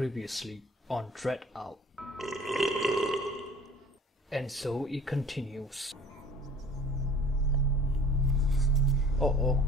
Previously on Dread Out. And so it continues. Uh oh.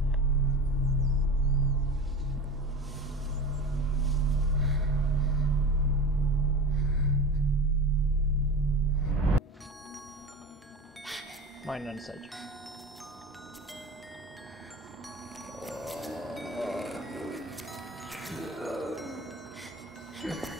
Mainan saja.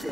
Oh,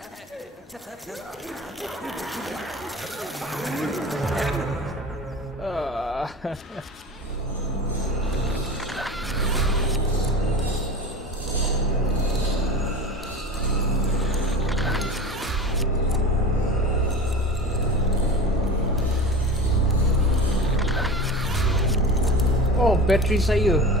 bateri saya.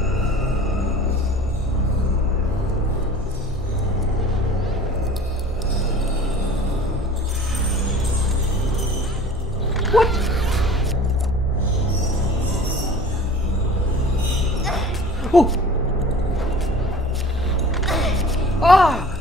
Ah!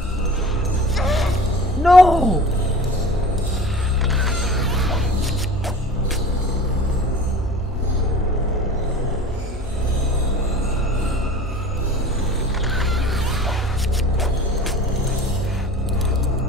No!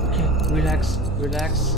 Okay, relax, relax.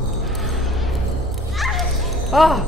Ah!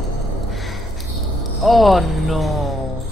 Oh no!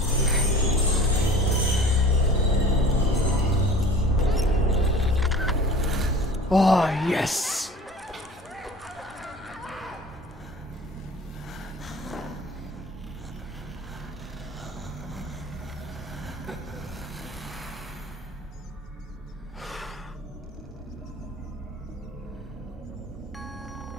Oh yes!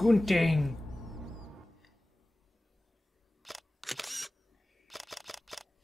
Gunting!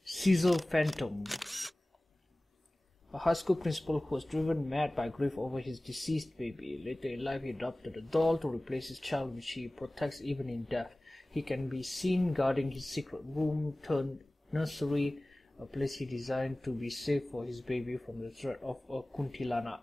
Scissor Phantom. A high school principal who was driven mad by grief over his deceased baby. Later in life, he adopted a doll to replace his child, which he protects even in death. He can be seen guarding his secret room turned nursery, a place he designed to be safe for his baby from the threat of a kuntilanak,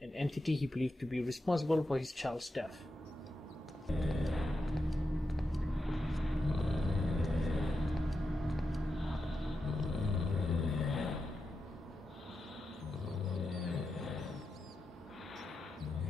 an entity he believed to be responsible for his child's death.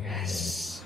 Yes.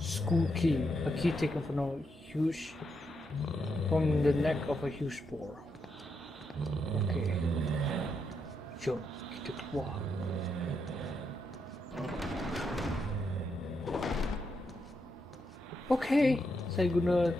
School key. A key taken from a huge from the neck of a huge boar. Okay. Jom kita keluar. Okay, saya guna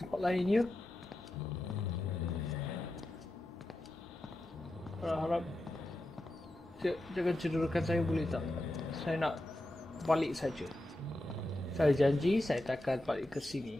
tempat lain ya. Harap-harap j- jangan cederakan saya boleh tak? Saya nak balik saja. Saya janji saya takkan balik ke sini.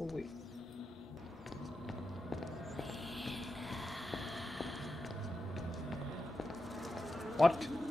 Oh wait. What?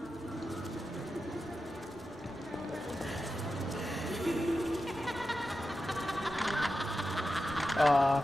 Uh,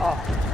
oh.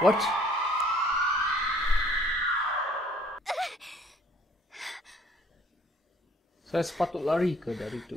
What? Saya sepatut lari ke dari tu?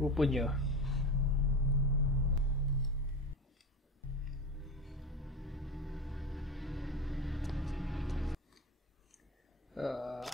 Rupanya. Uh,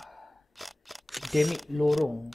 endemic lorong.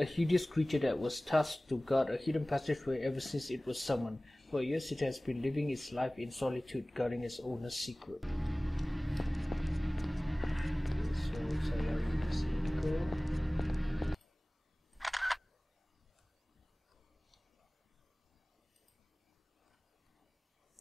A hideous creature that was tasked to guard a hidden passageway ever since it was summoned. For years it has been living its life in solitude, guarding its owner's secret.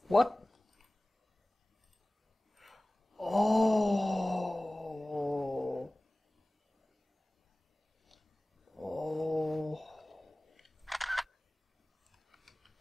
What? Oh. Oh.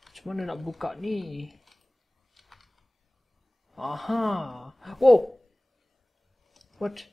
Macam mana nak buka ni? Aha. Oh. What?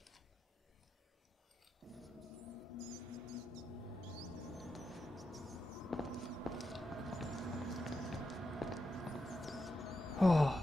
Oh.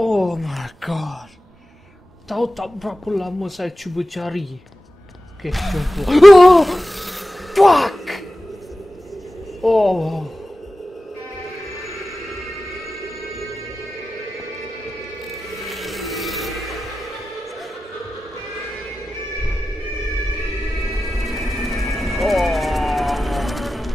Oh my god. Tahu tak berapa lama saya cuba cari. Okay, jom keluar.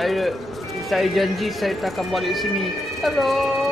Saya saya janji saya tak akan balik sini. Hello.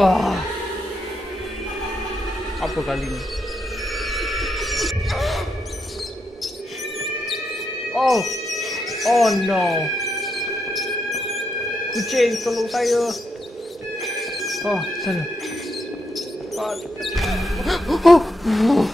Ah. Apa kali ni? Oh. Oh no. Kucing, tolong saya. Oh, sana. Oh, oh.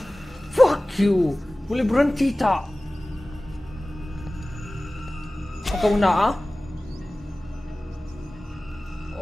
Fuck you. Boleh berhenti tak? Kau nak, ah?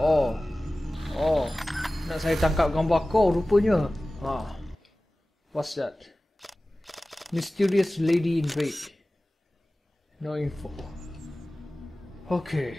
Oh. Oh. Nak saya tangkap gambar kau rupanya. Ah. What's that? Mysterious lady in red. No info. Okay.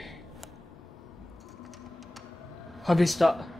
Habis tak?